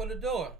Open the door.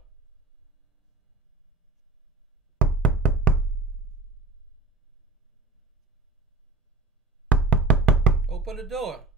Open the door.